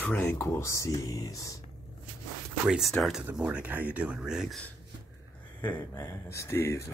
tranquil seas. Great start to the morning. How you doing, Riggs? Hey, man. Steve.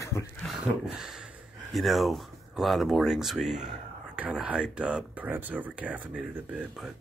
you know, a lot of mornings we are kind of hyped up, perhaps over caffeinated a bit, but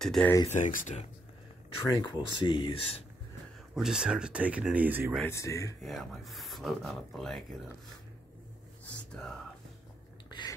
today, thanks to tranquil seas, we're just sort of taking it easy, right, Steve? Yeah, I'm like floating on a blanket of stuff.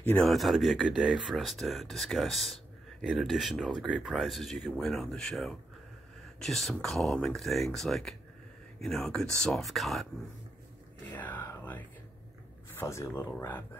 You know, I thought it'd be a good day for us to discuss, in addition to all the great prizes you can win on the show, just some calming things like, you know, a good soft cotton. Yeah, like fuzzy little rabbit.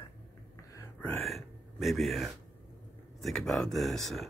Right. Maybe a, think about this, a,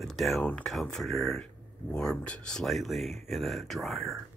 a down comforter warmed slightly in a dryer.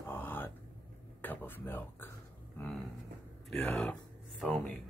A hot cup of milk. Mmm, Yeah. foaming.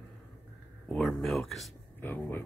Warm milk. is- Oh,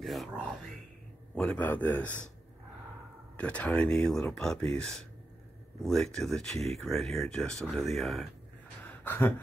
Yeah, yeah. What about this? The tiny little puppies lick to the cheek right here just under the eye.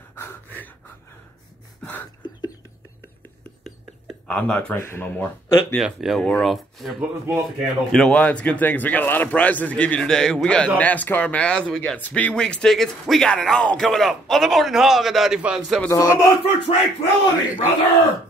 I'm not drinking no more. yeah, yeah, wore off. Yeah, blow, blow off the candle. You know why? It's a good thing 'cause we got a lot of prizes to give you today. We got NASCAR math, we got Speed Weeks tickets, we got it all coming up on the Morning Hog at 95.7 The Hog. much for tranquility, brother!